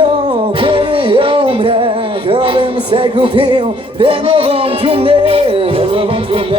wiedzą, kiedy To bym se kupił dębową trumnę. Dębową trumnę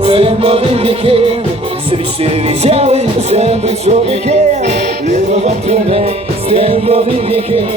z dębowym wiekiem. Żebyście wiedziały, że być człowiekiem. Dębową trumnę z dębowym wiekiem.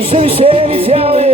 Żebyście wiedziały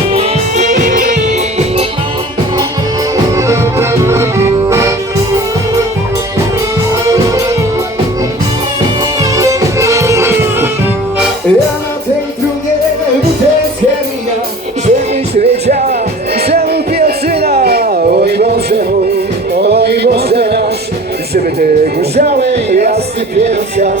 Ja na tej trumnie butelkę wina Żebyś wiedziała, że mu piecyna Oj Boże mój, oj Boże nasz Żeby tego żały jasny pierwszy raz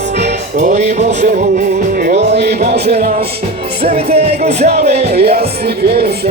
Oj Boże mój, oj Boże nasz Żeby tego żały jasny pierwszy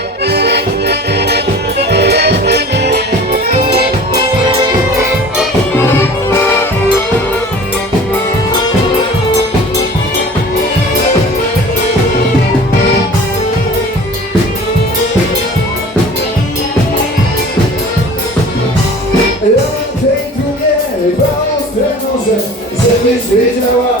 Żebyś wiedziała,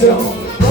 to oni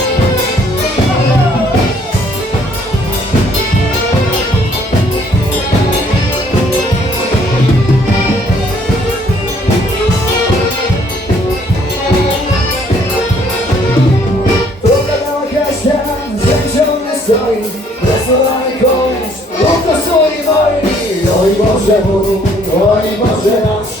Mój, oj Boże nasz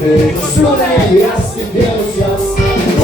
tego szulę jasny pierwszy raz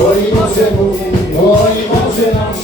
Oj Boże mój, oj Boże nasz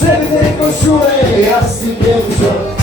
Żeby tego szulę jasny pierwszy raz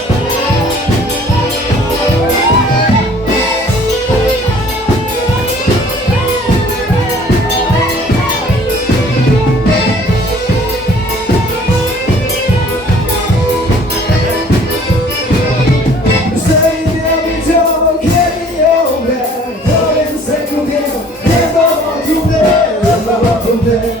day.